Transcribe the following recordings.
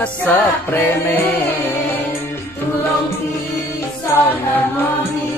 Seprene tulung bisa nemoni.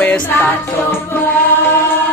Wis tak coba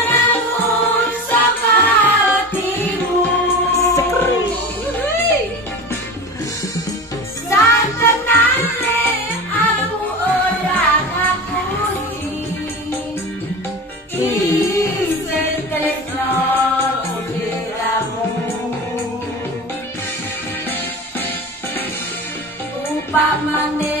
Upamane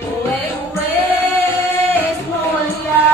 kowe wis mulya.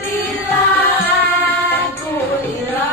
Lila aku lila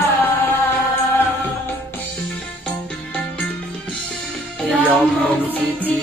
Ya mung siji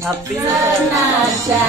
Senajan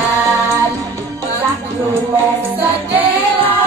Aku sedela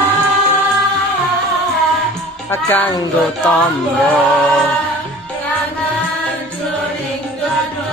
kanggo tombo Kangen juring dada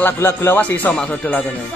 lagu-lagu lawas iso maksud lagune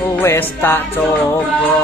wis tak coba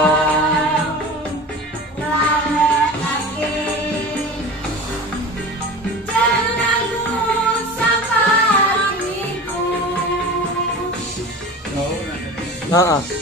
heeh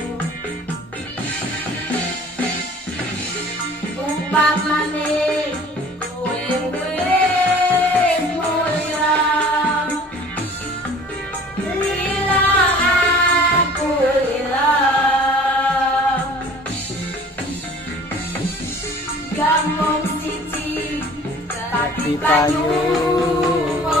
Tadi panyunku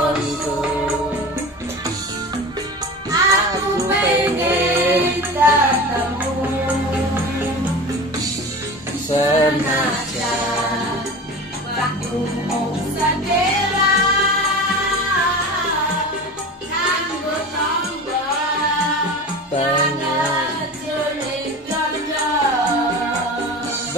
Aku pengen ketemu. Senajan Waktu mau sadera Kanggo tonggo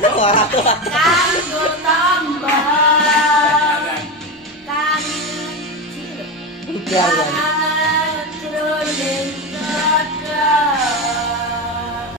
Kanggo tonggo Kanggo Udah